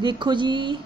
ਦੇਖੋ ਜੀ,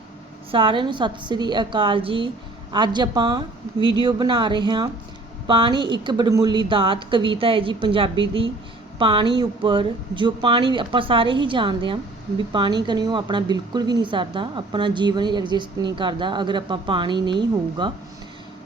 ਸਾਰਿਆਂ ਨੂੰ ਸਤਿ ਸ੍ਰੀ ਅਕਾਲ ਜੀ। ਅੱਜ ਆਪਾਂ ਵੀਡੀਓ ਬਣਾ ਰਹੇ ਹਾਂ। ਪਾਣੀ ਇੱਕ ਬੜਮੁੱਲੀ ਦਾਤ ਕਵਿਤਾ ਹੈ ਜੀ ਪੰਜਾਬੀ ਦੀ। ਪਾਣੀ ਉੱਪਰ, ਜੋ ਪਾਣੀ ਆਪਾਂ ਸਾਰੇ ਹੀ ਜਾਣਦੇ ਹਾਂ ਵੀ ਪਾਣੀ ਕਨੀਓ ਆਪਣਾ ਬਿਲਕੁਲ ਵੀ ਨਹੀਂ ਸਰਦਾ, ਆਪਣਾ ਜੀਵਨ ਐਗਜ਼ਿਸਟ ਨਹੀਂ ਕਰਦਾ ਅਗਰ ਆਪਾਂ ਪਾਣੀ ਨਹੀਂ ਹੋਊਗਾ।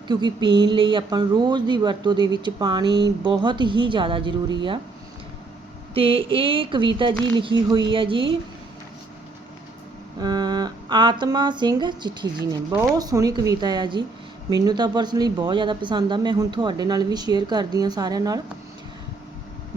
ਕਿਉਂਕਿ ਪੀਣ ਲਈ ਆਪਾਂ ਨੂੰ ਰੋਜ਼ ਦੀ ਵਰਤੋਂ ਦੇ ਵਿੱਚ ਪਾਣੀ ਬਹੁਤ ਹੀ ਜ਼ਿਆਦਾ ਜ਼ਰੂਰੀ ਆ। ਤੇ ਇਹ ਕਵਿਤਾ ਜੀ ਲਿਖੀ ਹੋਈ ਹੈ ਜੀ ਆਤਮਾ ਸਿੰਘ ਚਿੱਠੀ ਜੀ ਨੇ। ਬਹੁਤ ਸੋਹਣੀ ਕਵਿਤਾ ਆ ਜੀ। ਮੈਨੂੰ ਤਾਂ ਪਰਸਨਲੀ ਬਹੁਤ ਜ਼ਿਆਦਾ ਪਸੰਦ ਆ। ਮੈਂ ਹੁਣ ਤੁਹਾਡੇ ਨਾਲ ਵੀ ਸ਼ੇਅਰ ਕਰਦੀ ਹਾਂ ਸਾਰਿਆਂ ਨਾਲ।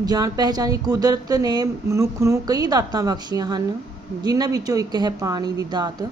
ਜਾਣ ਪਹਿਚਾਨੀ ਕੁਦਰਤ ਨੇ ਮਨੁੱਖ ਨੂੰ ਕਈ ਦਾਤਾਂ ਬਖਸ਼ੀਆਂ ਹਨ, ਜਿਨ੍ਹਾਂ ਵਿੱਚੋਂ ਇੱਕ ਹੈ ਪਾਣੀ ਦੀ ਦਾਤ।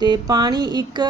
ਤੇ ਪਾਣੀ ਇੱਕ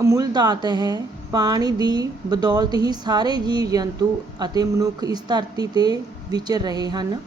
ਅਮੁੱਲ ਦਾਤ ਹੈ। ਪਾਣੀ ਦੀ ਬਦੌਲਤ ਹੀ ਸਾਰੇ ਜੀਵ ਜੰਤੂ ਅਤੇ ਮਨੁੱਖ ਇਸ ਧਰਤੀ ਤੇ ਵਿਚਰ ਰਹੇ ਹਨ।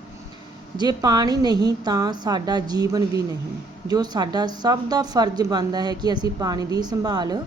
ਜੇ ਪਾਣੀ ਨਹੀਂ ਤਾਂ ਸਾਡਾ ਜੀਵਨ ਵੀ ਨਹੀਂ। ਜੋ ਸਾਡਾ ਸਭ ਦਾ ਫਰਜ਼ ਬਣਦਾ ਹੈ ਕਿ ਅਸੀਂ ਪਾਣੀ ਦੀ ਸੰਭਾਲ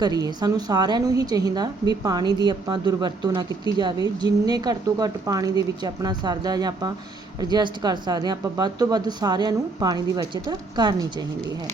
ਕਰੀਏ। ਸਾਨੂੰ ਸਾਰਿਆਂ ਨੂੰ ਹੀ ਚਾਹੀਦਾ ਵੀ ਪਾਣੀ ਦੀ ਆਪਾਂ ਦੁਰਵਰਤੋਂ ਨਾ ਕੀਤੀ ਜਾਵੇ। ਜਿੰਨੇ ਘੱਟ ਤੋਂ ਘੱਟ ਪਾਣੀ ਦੇ ਵਿੱਚ ਆਪਣਾ ਸਰਦਾ ਜਾਂ ਆਪਾਂ ਐਡਜਸਟ ਕਰ ਸਕਦੇ ਹਾਂ, ਆਪਾਂ ਵੱਧ ਤੋਂ ਵੱਧ ਸਾਰਿਆਂ ਨੂੰ ਪਾਣੀ ਦੀ ਬਚਤ ਕਰਨੀ ਚਾਹੀਦੀ ਹੈ।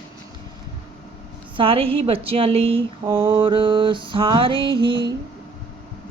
ਸਾਰੇ ਹੀ ਬੱਚਿਆਂ ਲਈ ਔਰ ਸਾਰੇ ਹੀ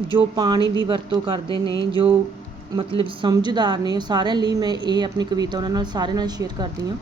ਜੋ ਪਾਣੀ ਦੀ ਵਰਤੋਂ ਕਰਦੇ ਨੇ, ਜੋ ਮਤਲਬ ਸਮਝਦਾਰ ਨੇ, ਸਾਰਿਆਂ ਲਈ ਮੈਂ ਇਹ ਆਪਣੀ ਕਵਿਤਾ ਉਹਨਾਂ ਨਾਲ ਸਾਰਿਆਂ ਨਾਲ ਸ਼ੇਅਰ ਕਰਦੀ ਹਾਂ।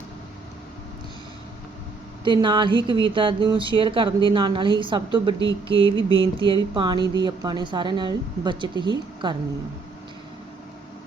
ਤੇ ਨਾਲ ਹੀ ਕਵਿਤਾ ਨੂੰ ਸ਼ੇਅਰ ਕਰਨ ਦੇ ਨਾਲ ਨਾਲ ਹੀ ਸਭ ਤੋਂ ਵੱਡੀ ਇੱਕ ਇਹ ਵੀ ਬੇਨਤੀ ਹੈ ਵੀ ਪਾਣੀ ਦੀ ਆਪਾਂ ਨੇ ਸਾਰਿਆਂ ਨਾਲ ਬਚਤ ਹੀ ਕਰਨੀ ਹੈ।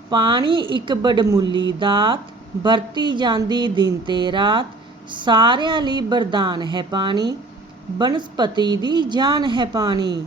ਪਾਣੀ ਇੱਕ ਬੜਮੁੱਲੀ ਦਾਤ, ਵਰਤੀ ਜਾਂਦੀ ਦਿਨ ਤੇ ਰਾਤ, ਸਾਰਿਆਂ ਲਈ ਵਰਦਾਨ ਹੈ ਪਾਣੀ, ਬਨਸਪਤੀ ਦੀ ਜਾਨ ਹੈ ਪਾਣੀ।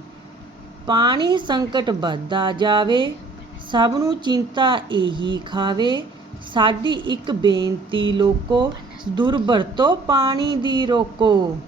ਪਾਣੀ ਸੰਕਟ ਵੱਧਦਾ ਜਾਵੇ ਸਭ ਨੂੰ ਚਿੰਤਾ ਇਹੀ ਖਾਵੇ। ਸਾਡੀ ਇੱਕ ਬੇਨਤੀ, ਲੋਕੋ ਦੁਰਵਰਤੋਂ ਪਾਣੀ ਦੀ ਰੋਕੋ।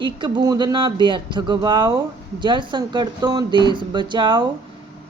ਇੱਕ ਬੂੰਦ ਨਾ ਵਿਅਰਥ ਗਵਾਓ, ਜਲ ਸੰਕਟ ਤੋਂ ਦੇਸ਼ ਬਚਾਓ।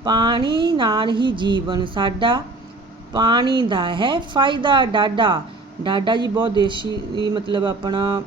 ਪਾਣੀ ਨਾਲ ਹੀ ਜੀਵਨ ਸਾਡਾ, ਪਾਣੀ ਦਾ ਹੈ ਫਾਇਦਾ ਡਾਡਾ ਡਾਡਾ ਜੀ ਬਹੁਤ ਦੇਸ਼ੀ, ਮਤਲਬ ਆਪਣਾ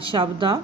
ਸ਼ਬਦ ਆ।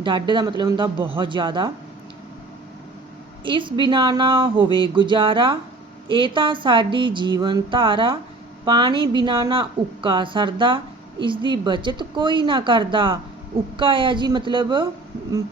ਡਾਡੇ ਦਾ ਮਤਲਬ ਹੁੰਦਾ ਬਹੁਤ ਜ਼ਿਆਦਾ। ਇਸ ਬਿਨਾ ਨਾ ਹੋਵੇ ਗੁਜ਼ਾਰਾ, ਇਹ ਤਾਂ ਸਾਡੀ ਜੀਵਨ ਧਾਰਾ। ਪਾਣੀ ਬਿਨਾ ਨਾ ਉੱਕਾ ਸਰਦਾ, ਇਸ ਦੀ ਬਚਤ ਕੋਈ ਨਾ ਕਰਦਾ। ਉੱਕਾ ਆ ਜੀ ਮਤਲਬ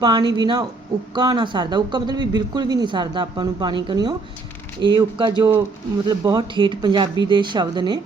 ਪਾਣੀ ਬਿਨਾ ਉੱਕਾ ਨਾ ਸਰਦਾ। ਉੱਕਾ ਮਤਲਬ ਵੀ ਬਿਲਕੁਲ ਵੀ ਨਹੀਂ ਸਰਦਾ ਆਪਾਂ ਨੂੰ ਪਾਣੀ ਕਣੀਓ। ਇਹ ਉੱਕਾ ਜੋ ਮਤਲਬ ਬਹੁਤ ਠੇਠ ਪੰਜਾਬੀ ਦੇ ਸ਼ਬਦ ਨੇ।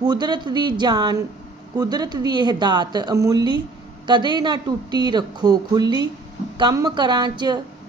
ਕੁਦਰਤ ਦੀ ਜਾਨ ਕੁਦਰਤ ਦੀ ਇਹ ਦਾਤ ਅਮੁੱਲੀ, ਕਦੇ ਨਾ ਟੁੱਟੀ ਰੱਖੋ ਖੁੱਲੀ, ਕੰਮ ਕਰਾਂ ਚ,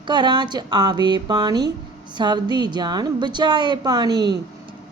ਘਰਾਂ ਚ ਆਵੇ ਪਾਣੀ, ਸਭ ਦੀ ਜਾਨ ਬਚਾਏ ਪਾਣੀ।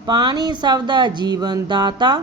ਪਾਣੀ ਸਭ ਦਾ ਜੀਵਨ ਦਾਤਾ,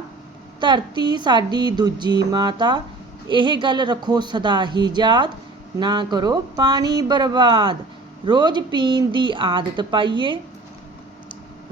ਧਰਤੀ ਸਾਡੀ ਦੂਜੀ ਮਾਤਾ। ਇਹ ਗੱਲ ਰੱਖੋ ਸਦਾ ਹੀ ਯਾਦ, ਨਾ ਕਰੋ ਪਾਣੀ ਬਰਬਾਦ। ਰੋਜ਼ ਪੀਣ ਦੀ ਆਦਤ ਪਾਈਏ,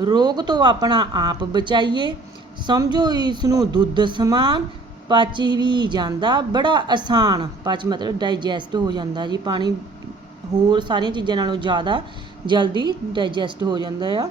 ਰੋਗ ਤੋਂ ਆਪਣਾ ਆਪ ਬਚਾਈਏ। ਸਮਝੋ ਇਸ ਨੂੰ ਦੁੱਧ ਸਮਾਨ ਪਚ ਵੀ ਜਾਂਦਾ, ਬੜਾ ਆਸਾਨ ਪਚ ਮਤਲਬ ਡਾਈਜੈਸਟ ਹੋ ਜਾਂਦਾ ਜੀ, ਪਾਣੀ ਹੋਰ ਸਾਰੀਆਂ ਚੀਜ਼ਾਂ ਨਾਲੋਂ ਜ਼ਿਆਦਾ ਜਲਦੀ ਡਾਈਜੈਸਟ ਹੋ ਜਾਂਦਾ ਆ।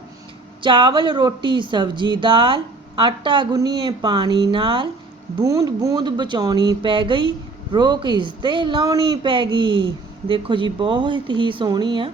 ਚਾਵਲ, ਰੋਟੀ, ਸਬਜ਼ੀ, ਦਾਲ, ਆਟਾ ਗੁੰਨੀਏ ਪਾਣੀ ਨਾਲ, ਬੂੰਦ ਬੂੰਦ ਬਚਾਉਣੀ ਪੈ ਗਈ, ਰੋਕ ਇਸ ਤੇ ਲਾਉਣੀ ਪੈ ਗਈ। ਦੇਖੋ ਜੀ, ਬਹੁਤ ਹੀ ਸੋਹਣੀ ਆ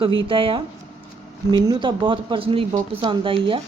ਕਵਿਤਾ ਆ। ਮੈਨੂੰ ਤਾਂ ਬਹੁਤ ਪਰਸਨਲੀ ਬਹੁਤ ਪਸੰਦ ਆਈ ਆ।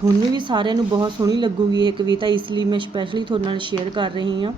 ਤੁਹਾਨੂੰ ਵੀ ਸਾਰਿਆਂ ਨੂੰ ਬਹੁਤ ਸੋਹਣੀ ਲੱਗੂਗੀ ਇਹ ਕਵਿਤਾ ਇਸ ਲਈ ਮੈਂ ਸਪੈਸ਼ਲੀ ਤੁਹਾਡੇ ਨਾਲ ਸ਼ੇਅਰ ਕਰ ਰਹੀ ਹਾਂ।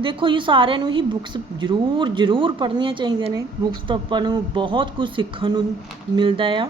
ਦੇਖੋ ਇਹ ਸਾਰਿਆਂ ਨੂੰ ਹੀ ਬੁੱਕਸ ਜ਼ਰੂਰ ਜ਼ਰੂਰ ਪੜ੍ਹਨੀਆਂ ਚਾਹੀਦੀਆਂ ਨੇ। ਬੁੱਕਸ ਤੋਂ ਆਪਾਂ ਨੂੰ ਬਹੁਤ ਕੁਝ ਸਿੱਖਣ ਨੂੰ ਮਿਲਦਾ ਆ।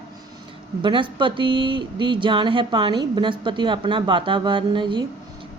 ਬਨਸਪਤੀ ਦੀ ਜਾਨ ਹੈ ਪਾਣੀ, ਬਨਸਪਤੀ ਆਪਣਾ ਵਾਤਾਵਰਨ ਹੈ ਜੀ,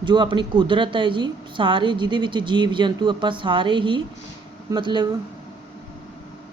ਜੋ ਆਪਣੀ ਕੁਦਰਤ ਹੈ ਜੀ। ਸਾਰੇ ਜਿਹਦੇ ਵਿੱਚ ਜੀਵ ਜੰਤੂ ਆਪਾਂ ਸਾਰੇ ਹੀ ਮਤਲਬ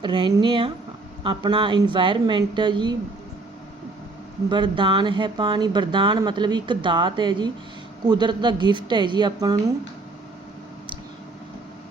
ਰਹਿੰਨੇ ਆ। ਆਪਣਾ এনवायरमेंट ਹੈ ਜੀ ਵਰਦਾਨ ਹੈ ਪਾਣੀ। ਵਰਦਾਨ ਮਤਲਬ ਇੱਕ ਦਾਤ ਹੈ ਜੀ, ਕੁਦਰਤ ਦਾ ਗਿਫਟ ਹੈ ਜੀ ਆਪਾਂ ਨੂੰ।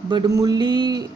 ਬਡਮੁੱਲੀ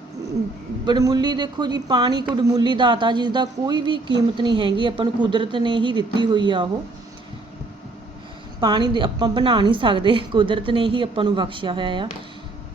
ਬਡਮੁੱਲੀ ਦੇਖੋ ਜੀ, ਪਾਣੀ ਇੱਕ ਵਡਮੁੱਲੀ ਦਾਤ ਆ ਜਿਸ ਦਾ ਕੋਈ ਵੀ ਕੀਮਤ ਨਹੀਂ ਹੈਗੀ। ਆਪਾਂ ਨੂੰ ਕੁਦਰਤ ਨੇ ਹੀ ਦਿੱਤੀ ਹੋਈ ਆ ਉਹ। ਪਾਣੀ ਦੇ ਆਪਾਂ ਬਣਾ ਨਹੀਂ ਸਕਦੇ, ਕੁਦਰਤ ਨੇ ਹੀ ਆਪਾਂ ਨੂੰ ਬਖਸ਼ਿਆ ਹੋਇਆ ਆ।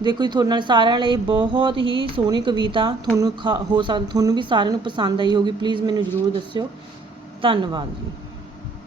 ਦੇਖੋ ਜੀ, ਤੁਹਾਡੇ ਨਾਲ ਸਾਰਿਆਂ ਲਈ ਬਹੁਤ ਹੀ ਸੋਹਣੀ ਕਵਿਤਾ ਤੁਹਾਨੂੰ ਖਾ- ਹੋ ਸਕਦਾ ਤੁਹਾਨੂੰ ਵੀ ਸਾਰਿਆਂ ਨੂੰ ਪਸੰਦ ਆਈ ਹੋਗੀ ਪਲੀਜ਼ ਮੈਨੂੰ ਜ਼ਰੂਰ ਦੱਸਿਓ। ਧੰਨਵਾਦ ਜੀ।